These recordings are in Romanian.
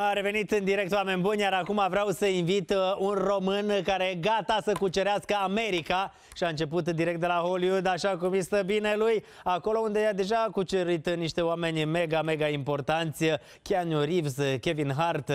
A revenit în direct, oameni buni, iar acum vreau să invit uh, un român care e gata să cucerească America și a început direct de la Hollywood, așa cum îi stă bine lui, acolo unde a deja cucerit niște oameni mega, mega importanți, Keanu Reeves, Kevin Hart. Uh,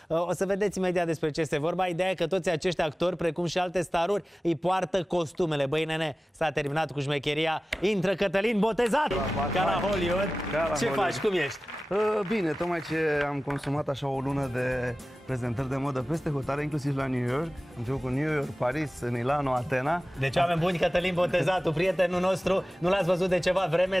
uh, o să vedeți imediat despre ce este vorba. Ideea e că toți acești actori, precum și alte staruri, îi poartă costumele. Băi, nene, s-a terminat cu șmecheria. Intră Cătălin Botezat, ca la Hollywood. Ca la Ce Hollywood. faci? Cum ești? Uh, Bine, tocmai ce am consumat așa o lună de prezentări de modă peste hotare, inclusiv la New York. Am început cu New York, Paris, Milano, Atena. Deci, oameni buni, Cătălin Botezatul, prietenul nostru, nu l-ați văzut de ceva vreme,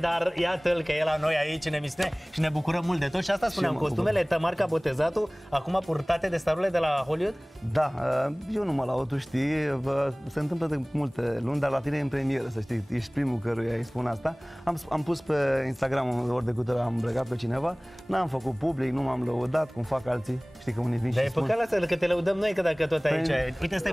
dar iată-l că e la noi aici în emisiune și ne bucurăm mult de tot. Și asta spuneam, mă costumele Tămarca Botezatul, acum purtate de starurile de la Hollywood? Da, uh, eu nu mă laud, tu știi, vă- se întâmplă de multe luni, dar la tine e în premieră, să știi, ești primul căruia îi spun asta. Am, am pus pe Instagram ori de câte ori am îmbrăcat pe cineva, n-am făcut public, nu m-am lăudat, cum fac alții, știi că unii vin Dar și e spun. păcat lasă că te lăudăm noi, că dacă tot aici... Păi- ai- Uite, ăsta e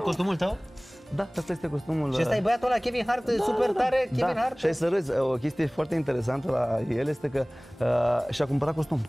costumul tău? Da, asta este costumul. Și ăsta e băiatul ăla, Kevin Hart, super tare, Kevin da. Hart. Și ai să râzi, o chestie foarte interesantă la el este că uh, și-a cumpărat costum.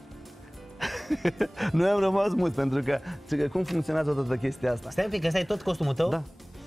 Noi am rămas mulți pentru că, că cum funcționează toată chestia asta. Stai un pic, ăsta e tot costumul tău? Da.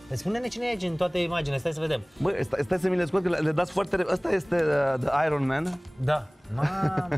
Păi Spune-ne cine e aici în toate imaginile, stai să vedem. Băi, stai, stai să mi le scot că le, le dați foarte repede. Ăsta este uh, The Iron Man. Da. Ma,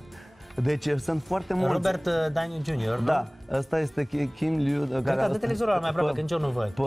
Deci uh, sunt foarte mulți. Robert uh, Downey Jr., nu? Da, ăsta este Ki- Kim Liu. uh, Cred că dă televizorul ăla mai aproape, că nici eu nu văd. Pe,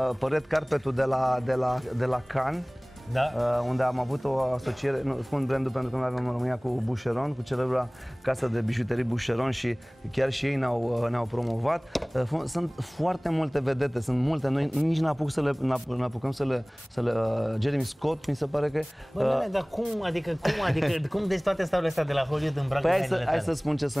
pe red carpetul de la, de la, de la Cannes. Da. Uh, unde am avut o asociere, nu, spun brandul pentru că noi avem în România cu Boucheron, cu celebra casă de bijuterii Boucheron și chiar și ei ne-au, uh, ne-au promovat. Uh, fu- Sunt foarte multe vedete, sunt multe, noi nici nu apuc să le, n apucăm să le, să le uh, Jeremy Scott, mi se pare că Bă, uh, dar cum, adică, cum, adică, cum deci toate starurile astea de la Hollywood îmbracă Păi hai să, hainele hai tale? să spun ce se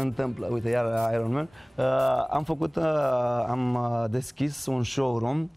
întâmplă. Uite, iar Iron Man. Uh, am făcut, uh, am uh, deschis un showroom.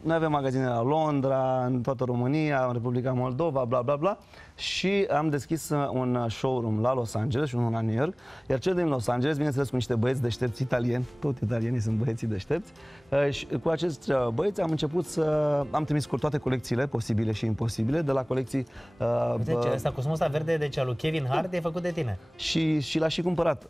Noi avem magazine la Londra, în toată România, în Republica Moldova, bla bla bla. Și am deschis uh, un uh, showroom la Los Angeles și unul la New York. Iar cel din Los Angeles, bineînțeles, cu niște băieți deștepți italieni, tot italienii sunt băieții deștepți. Uh, și cu acești uh, băieți am început să... Am trimis cu toate colecțiile posibile și imposibile, de la colecții uh, Uite, bă- ce ăsta, costumul ăsta verde, deci al lui Kevin Hart, e făcut de tine. și, și l-a și cumpărat.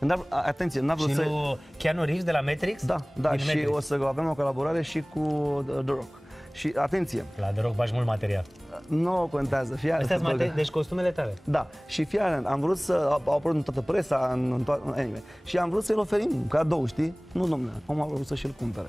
N-a, atenție, n-a vrut Și să... nu Keanu Reeves de la Matrix? Da, da, Din și Matrix. o să avem o colaborare și cu uh, The Rock. Și atenție, La The Rock bagi mult material. nu contează, fie Astea sunt atent. mate- deci costumele tale. Da, și fii atent, am vrut să, au au apărut în toată presa, în, în toată, anyway, și am vrut să-l oferim cadou, știi? Nu, domnule, omul a vrut să și-l cumpere.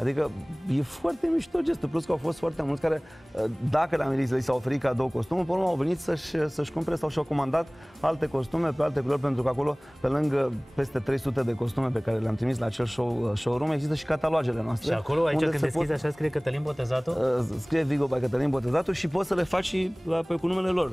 Adică e foarte mișto gestul, plus că au fost foarte mulți care, uh, dacă le-am zis, li s-a oferit cadou costumul, pe urmă au venit să-și, să-și cumpere sau și-au comandat alte costume pe alte culori, pentru că acolo, pe lângă peste 300 de costume pe care le-am trimis la acel show, uh, showroom, există și catalogele noastre. Și acolo, aici, unde când se deschizi pot- așa, scrie Cătălin Botezatul? Uh, scrie Vigo by Cătălin Botezatul și poți să le faci și uh, pe cu numele lor.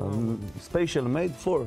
Um, special made for.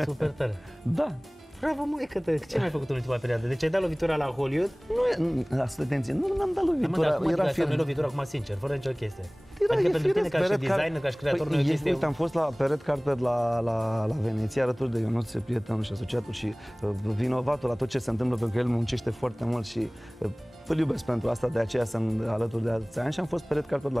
Super tare. Da. Bravo, măi, Cătălin, ce mai ai făcut în ultima perioadă? Deci ai dat lovitura la Hollywood? Nu, e- nu, asta, atenție, nu n-am dat Da, mă, lovitura, dar cum era adică asta nu e firm. lovitura acum, sincer, fără nicio chestie. Era, adică e pentru tine firesc, ca și pe red designer, car- ca și creator, păi, nu e o e- chestie... Uite, am fost la, pe red carpet la, la, la Veneția alături de Ionuț, prietenul și asociatul și uh, vinovatul la tot ce se întâmplă, pentru că el muncește foarte mult și uh, îl iubesc pentru asta, de aceea sunt alături de alți ani și am fost pe red carpet la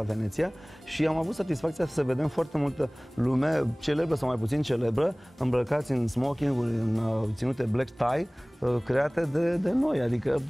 Veneția și am avut satisfacția să vedem foarte multă lume, celebră sau mai puțin celebră, îmbrăcați în smoking-uri, în uh, ținute black tie, uh, create de, de noi, adică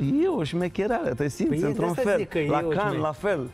E o șmecherare, te simți Păi e de într-un asta fel. zic că e la o can, șmecherare. la fel.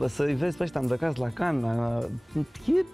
Uh, să-i vezi pe ăștia îmbrăcați la can, uh, e,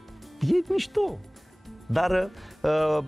e mișto. Dar uh,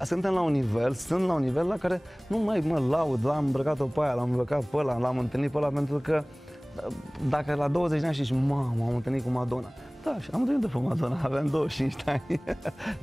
suntem la un nivel, sunt la un nivel la care nu mai mă laud, l-am îmbrăcat-o pe aia, l-am îmbrăcat pe ăla, l-am întâlnit pe ăla, pentru că uh, dacă la 20 de ani știi, mamă, am întâlnit cu Madonna. Da, și am întâlnit pe Madonna, aveam 25 de ani.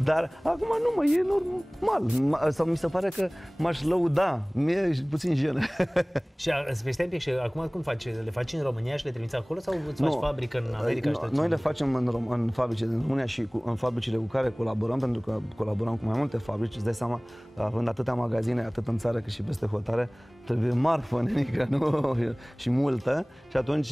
Dar acum nu mă, e normal. Ma- Sau mi se pare că m-aș lăuda. Mie e puțin jenă. Și a- stai un pic, și acum cum faci? Le faci în România și le trimiți acolo sau îți faci Nu. fabrică în America? și No, tot noi ce- le facem în, Rom- în fabrice din România și cu, în fabricile cu care colaborăm, pentru că colaborăm cu mai multe fabrici, îți dai seama, având atâtea magazine, atât în țară cât și peste hotare, trebuie marfă, nenică, nu? și multă, și atunci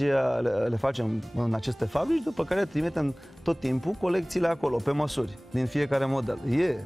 le, le facem în aceste fabrici, după care trimitem tot timpul colecțiile acolo, pe măsuri, din fiecare model. E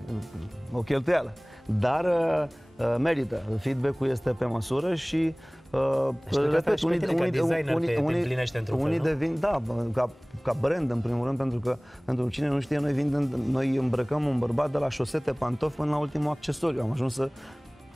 o cheltuială, dar uh, merită. Feedback-ul este pe măsură și Uh, Deci, cred că asta și pe tine ca designer te- te împlinește într-un unii fel, nu? devin, da, ca, ca brand în primul rând, pentru că pentru cine nu știe, noi, vindem, noi îmbrăcăm un bărbat de la șosete, pantofi până la ultimul accesoriu. Am ajuns să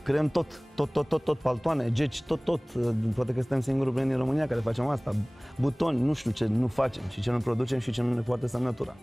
creăm tot, tot, tot, tot, tot, paltoane, geci, tot, tot. Uh, Poate că suntem singurul brand din România care facem asta. Butoni, nu știu ce nu facem și ce nu producem și ce nu ne poate semnătura.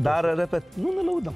Dar, repet, nu ne lăudăm.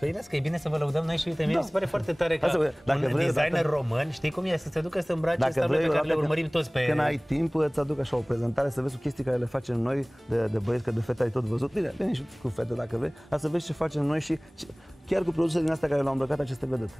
Păi da, că e bine să vă lăudăm noi și uite, mie Da. mi se pare foarte tare că Asta, dacă un vreți, designer dacă- român, știi cum e, să se ducă să îmbrace Dacă starurile vreți, pe care le odată urmărim toți pe... Când ai timp, îți aduc așa o prezentare să vezi chestii care le facem noi de, de băieți, că de fete ai tot văzut. Bine, bine și cu fete dacă vrei, dar să vezi ce facem noi și ce- chiar cu produse din astea care le-au îmbrăcat aceste vedete.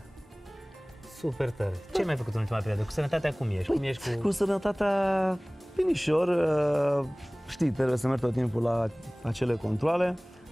Super tare. Ce ai mai făcut în ultima perioadă? Cu sănătatea cum ești? cum ești cu... Cu sănătatea binișor, uh, știi, trebuie să merg tot timpul la acele controle.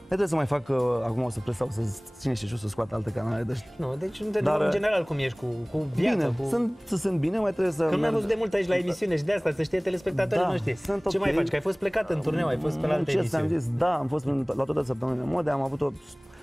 Ne trebuie să mai fac, uh, acum o să presau să ține și eu să scoat alte canale. Deci, Nu, deci nu te Dar, în general cum ești cu, cu viața, bine, cu... sunt, să sunt bine, mai trebuie să Că nu am merg- văzut de mult aici la emisiune și de asta, să știe telespectatorii Da, noștri. sunt Ce ok. mai faci? Că ai fost plecat în turneu, ai fost pe la alte Ce ți-am emisiuni. zis, da, am fost în- la toate săptămânile mode, am avut o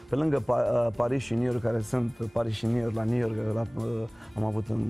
pe lângă Pa- uh, Paris și New York, care sunt Paris și New York, la New York la, uh, am avut un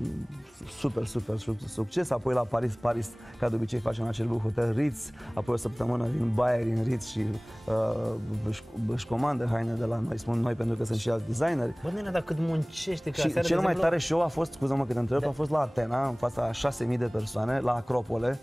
super, super su- succes, apoi la Paris, Paris, ca de obicei facem la cel hotel Ritz, apoi o săptămână din Bayer, în Ritz și uh, își, își comandă haine de la noi, spun noi pentru că sunt și alți designeri. Bă, nene, dar cât muncește, că Și aseară, cel de mai exemplu, tare show a fost, scuză-mă că te întreb, a fost la Atena, în fața a 6.000 de persoane, la Acropole.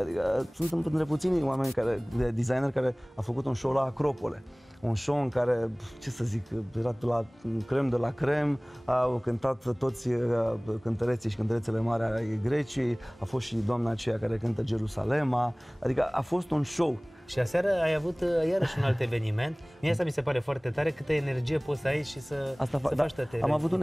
Adică, sunt între puținii oameni care, de designer care a făcut un show la Acropole. Un show în care, ce să zic, era de la crem de la crem, au cântat toți uh, cântăreții și cântărețele mari ai Grecii, a fost și doamna aceea care cântă Jerusalema, adică a fost un show. Și aseară ai avut uh, iarăși un alt eveniment. Mie asta mi se pare foarte tare, câtă energie poți să ai și să, Asta fa- să da, faci toate am avut un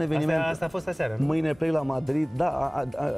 eveniment- Asta, asta a fost aseară, nu? Mâine plec la Madrid. Da, a, a, a,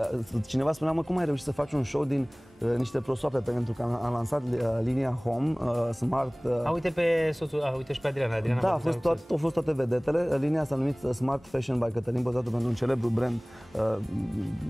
cineva spunea, mă, cum ai reușit să faci un show din uh, niște prosoape? Pentru că am, am lansat uh, linia Home, uh, Smart... Uh, A, uite pe soțul, a, uite și pe Adriana. Adriana da, m-a a pus fost, la toat, au fost toate vedetele. Linia s-a numit uh, Smart Fashion by Cătălin Băzatu pentru un celebru brand. Uh,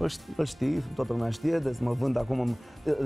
îl, ș- îl știi, toată lumea știe, deci mă vând acum. în-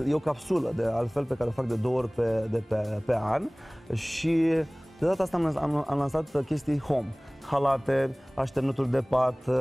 E o capsulă, de altfel, pe care o fac de două ori pe, de pe, pe an. Și de data asta am, lans- am, am lansat uh, chestii home. Halate, așternuturi de pat, uh,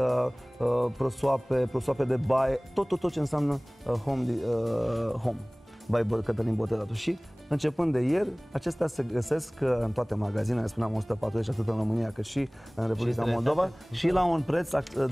uh, prosoape, prosoape de baie, tot, tot, tot ce înseamnă uh, home, uh, home by Bă- Cătălin Botezatu. Și începând de ieri, acestea se găsesc uh, în toate magazinele, spuneam 140 atât în România cât și în Republica străinătate. Moldova și la un preț ac- uh,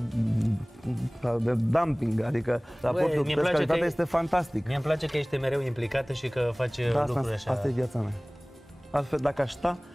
de dumping, adică raportul mie îmi place preț-calitate că e- este fantastic. Mie îmi place că ești mereu implicată și că faci Da, lucruri asta, așa. asta e viața mea. Altfel, dacă aș sta uh,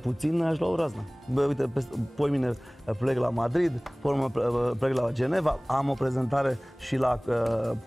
puțin, aș lua o raznă. Bă, uite, pe, poi mine uh, plec la Madrid, pe urmă ple- uh, plec la Geneva, am o prezentare și la uh,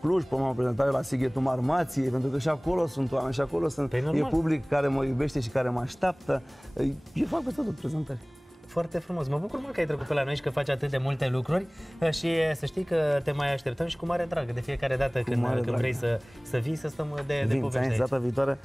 Cluj, pe urmă am o prezentare la Sighetul Marmației, pentru că și acolo sunt oameni, și acolo sunt, Păi e normal. public care mă iubește și care mă așteaptă. Uh, Eu fac peste tot prezentări. Foarte frumos. Mă bucur mult că ai trecut pe la noi și că faci atât de multe lucruri uh, și uh, să știi că te mai așteptăm și cu mare drag de fiecare dată când, mare când drag. vrei să, să vii să stăm de, de Vin, ți-am povești zis aici. data viitoare,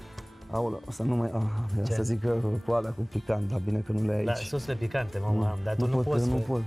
Aoleu, o să nu mai... Ah, Ce? să zic că cu alea, cu picant, dar bine că nu le ai Da, aici. sosle picante, mă, am, dar tu nu, pot, poți. nu că pot.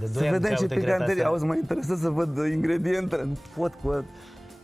De Să doi ani vedem și caută Greta picanteria. să- Auzi, mă interesează să văd ingredientele. Nu pot cu...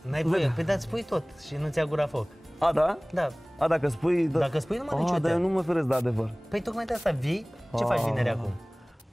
N-ai voie, păi da, spui tot și nu ți-a gura foc. A, da? Da, A, dacă spui... Da. Dacă spui, nu mănânci, A, uite. dar eu nu mă feresc de adevăr. păi tocmai de asta vii, ce faci Ah. vineri acum?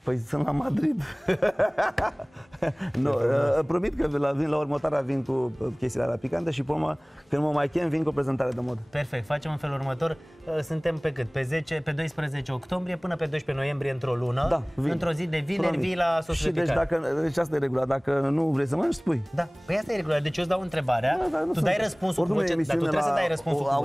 Păi sunt la Madrid. nu, uh, promit că la, vin la următoarea vin cu uh, chestiile alea picante și pe urmă, când mă mai chem, vin cu o prezentare de modă. Perfect, facem în felul următor. Uh, Suntem pe cât? Pe 10, pe 12 octombrie până pe 12 noiembrie într-o lună. Da, vin. Într-o zi de vineri Promit. vii la sosul Și deci, dacă, deci asta e regula. Dacă nu vrei să mănânci, spui. Da, păi asta e regula. Deci eu îți dau întrebarea, Da, dar nu tu sunt- dai răspunsul cu Oricum e voce, dar tu emisiune trebuie să la dai răspunsul o cu voce.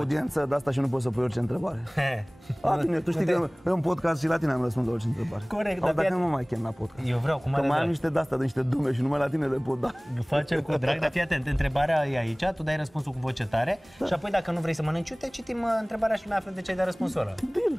audiență de asta și nu poți să pui orice întrebare. He. A, bine, tu știi Nu te- că în podcast și la tine am răspuns la orice întrebare. Corect, Au, dar dacă fii nu mă mai chem la podcast. Eu vreau cu Că mare mai am drag. niște de-astea, de niște dume și numai la tine le pot da. Facem cu drag, dar fii atent, întrebarea e aici, tu dai răspunsul cu voce tare Da. și apoi dacă nu vrei să mănânci, uite, citim uh, întrebarea și mai află de ce ai dat răspunsul ăla. Deal.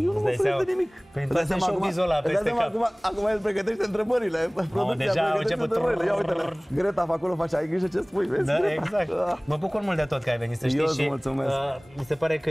Eu nu îți mă dai feresc seama? de nimic. Păi Îți îți dai dai seama și acum- vizul ăla îți dai peste seama cap. Acum, acum el pregătește întrebările. Producția deja a pregătește început. întrebările. Ia uite Greta acolo face, ai grijă ce spui, vezi? Da, Greta? exact. Ah. Mă bucur mult de tot că ai venit, să știi. Eu îți și, mulțumesc. uh, mi se pare că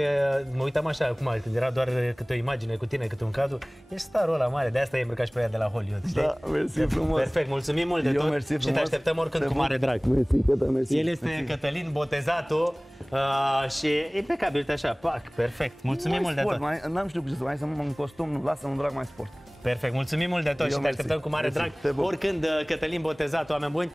mă uitam așa acum, când era doar câte o imagine cu tine, câte un cadru. Ești starul ăla mare, de asta e îmbrăcat și pe ea de la Hollywood, știi? Da, mersi frumos. Perfect, mulțumim mult de Eu tot mersi și te frumos. așteptăm oricând Te cu mult. mare drag. Mersi, Greta, mersi. El este Cătălin Botezatul uh, și e impecabil, uite așa, pac, perfect. Mulțumim Mai mult de sport, tot. Mai, n-am știut ce să mai să mă în costum, nu, lasă un drag mai sport. Perfect, mulțumim mult de tot Eu și te mersi. așteptăm cu mare Mersi. drag. Te bucur. Oricând uh, Cătălin Botezatul, oameni buni,